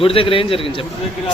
గుడి దగ్గర ఏం జరిగింది చెప్పండి గుడి దగ్గర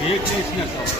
గేట్ సార్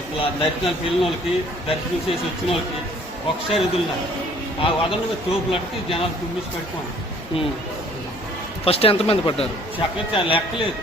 అట్లా దర్శనాలు వెళ్ళిన వాళ్ళకి దర్శనం చేసి వచ్చిన వాళ్ళకి ఒకసారి వదిలినారు. ఆ వదలని తోపులకి జనాలు తుమ్మిసి పెట్టుకోండి ఫస్ట్ ఎంతమంది పడ్డారు? చెప్పలేదు లెక్కలేదు.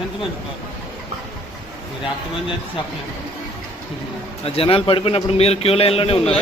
ఎంతమంది మీరు ఎంతమంది అయితే చెప్పలేదు. ఆ జనాలు పడిపోయినప్పుడు మీరు క్యూ లైన్లోనే ఉన్నారు.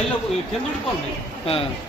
కింద ఉండిపోండి.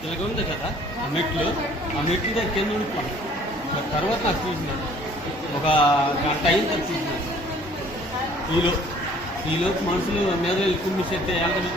ఇలాగ ఉంది కదా ఆ మెట్లు ఆ మెట్లు దగ్గర కింద ఉండిపోండి. తర్వాత నాకు తీసినాడు ఒక గంట అయింది వచ్చింది తీసినాడు ఈలో ఈలోపు మనుషులు మీద వెళ్ళి కుమ్మిసేస్తే ఎలాగని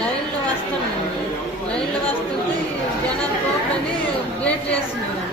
లైన్లు వస్తున్నాను లైన్లు వస్తుంటే జనాలు పోకని గేట్ వేస్తున్నాను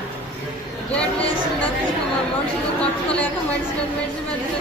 గేట్ చేసిన తర్వాత మా మనుషులు కట్టుకోలేక మనిషి మీద మనిషి మనిషి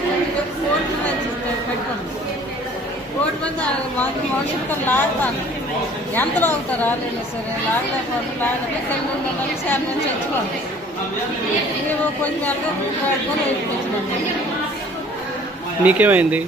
కోటి మంది పెట్టుకోండి కోటి మంది ఆ మాకు మనుషులతో లాగుతాను ఎంతలో అవుతారు రాలేదు సరే లాగలేకపోతే లాగలేక కింద ఉన్న వాళ్ళు కొంచెం పెట్టుకొని మీకేమైంది?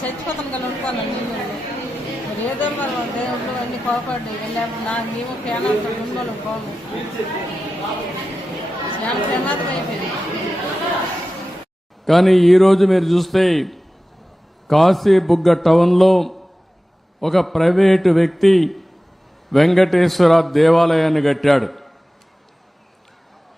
చచ్చిపోతాను కదా ఉండుకోవాలి మరి ఏదో మనం దేవుళ్ళు అన్ని కోపడి వెళ్ళాము నా మేము పేనాలు ఉన్నోళ్ళు పోము చాలా ప్రమాదం అయిపోయింది కానీ ఈరోజు మీరు చూస్తే కాశీ బుగ్గ టౌన్లో ఒక ప్రైవేటు వ్యక్తి వెంకటేశ్వర దేవాలయాన్ని కట్టాడు.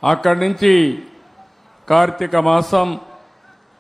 అక్కడి నుంచి కార్తీక మాసం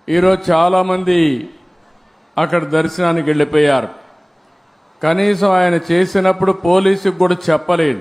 ఈరోజు చాలామంది అక్కడ దర్శనానికి వెళ్ళిపోయారు. కనీసం ఆయన చేసినప్పుడు పోలీసుకు కూడా చెప్పలేదు.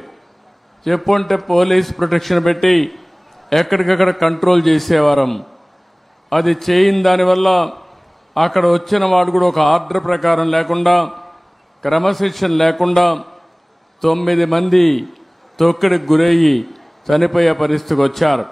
చెప్పుంటే పోలీస్ ప్రొటెక్షన్ పెట్టి ఎక్కడికక్కడ కంట్రోల్ చేసేవారం. అది చేయని దానివల్ల అక్కడ వచ్చిన వాడు కూడా ఒక ఆర్డర్ ప్రకారం లేకుండా క్రమశిక్షణ లేకుండా తొమ్మిది మంది తొక్కిడికి గురయ్యి చనిపోయే పరిస్థితికి వచ్చారు.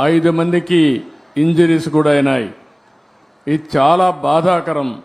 ఐదు మందికి ఇంజరీస్ కూడా అయినాయి. ఇది చాలా బాధాకరం.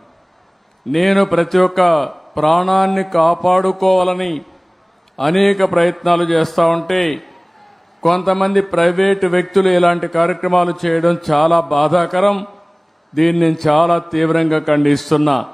నేను ప్రతి ఒక్క ప్రాణాన్ని కాపాడుకోవాలని అనేక ప్రయత్నాలు చేస్తూ ఉంటే కొంతమంది ప్రైవేటు వ్యక్తులు ఇలాంటి కార్యక్రమాలు చేయడం చాలా బాధాకరం. దీన్ని నేను చాలా తీవ్రంగా ఖండిస్తున్నా.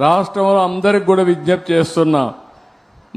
రాష్ట్రంలో అందరికి కూడా విజ్ఞప్తి చేస్తున్నా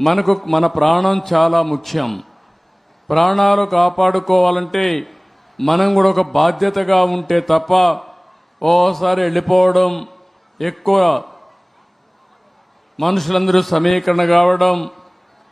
మనకు మన ప్రాణం చాలా ముఖ్యం. ప్రాణాలు కాపాడుకోవాలంటే మనం కూడా ఒక బాధ్యతగా ఉంటే తప్ప ఓసారి వెళ్ళిపోవడం ఎక్కువ మనుషులందరూ సమీకరణ కావడం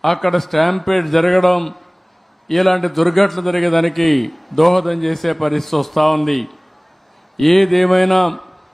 అక్కడ స్టాంపేడ్ జరగడం ఇలాంటి దుర్ఘటనలు జరిగేదానికి దోహదం చేసే పరిస్థితి వస్తూ ఉంది. ఏదేమైనా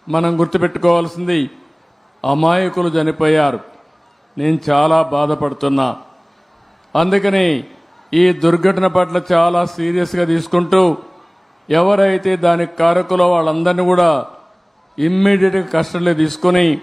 మనం గుర్తుపెట్టుకోవాల్సింది అమాయకులు చనిపోయారు. నేను చాలా బాధపడుతున్నా. అందుకని ఈ దుర్ఘటన పట్ల చాలా సీరియస్గా తీసుకుంటూ ఎవరైతే దానికి కారకులో వాళ్ళందరినీ కూడా ఇమ్మీడియట్గా కస్టడీలో తీసుకొని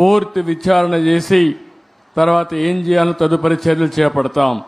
పూర్తి విచారణ చేసి తర్వాత ఏం చేయాలో తదుపరి చర్యలు చేపడతాం.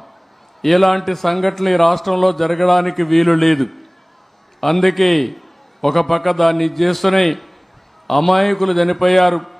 ఇలాంటి సంఘటనలు ఈ రాష్ట్రంలో జరగడానికి వీలు లేదు. అందుకే ఒక పక్క దాన్ని చేస్తూనే అమాయకులు చనిపోయారు.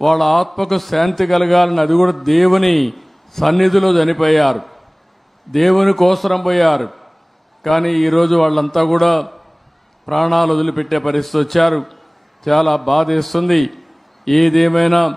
వాళ్ళ ఆత్మకు శాంతి కలగాలని అది కూడా దేవుని సన్నిధిలో చనిపోయారు. దేవుని కోసరం పోయారు. కానీ ఈరోజు వాళ్ళంతా కూడా ప్రాణాలు వదిలిపెట్టే పరిస్థితి వచ్చారు. చాలా బాధేస్తుంది ఏదేమైనా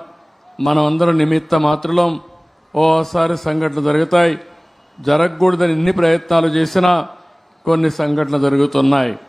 మనం అందరం నిమిత్త మాత్రం ఓసారి సంఘటనలు జరుగుతాయి. జరగకూడదని ఎన్ని ప్రయత్నాలు చేసినా కొన్ని సంఘటనలు జరుగుతున్నాయి.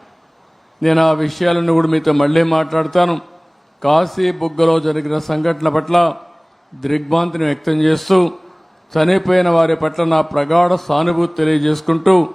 నేను ఆ విషయాలను కూడా మీతో మళ్ళీ మాట్లాడతాను. కాశీ బుగ్గలో జరిగిన సంఘటన పట్ల దిగ్భాంతిని వ్యక్తం చేస్తూ చనిపోయిన వారి పట్ల నా ప్రగాఢ సానుభూతి తెలియజేసుకుంటూ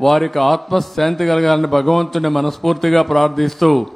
వారికి ఆత్మశాంతి కలగాలని భగవంతుని మనస్ఫూర్తిగా ప్రార్థిస్తూ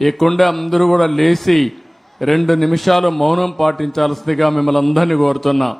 ఈ కుండ అందరూ కూడా లేచి రెండు నిమిషాలు మౌనం పాటించాల్సిందిగా మిమ్మల్ని అందరినీ కోరుతున్నా.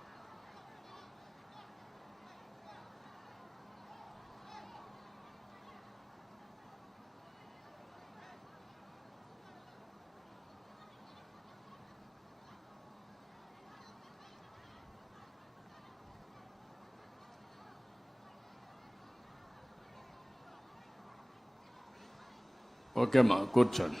ఓకే అమ్మా కూర్చోండి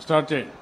స్టార్ట్ చేయండి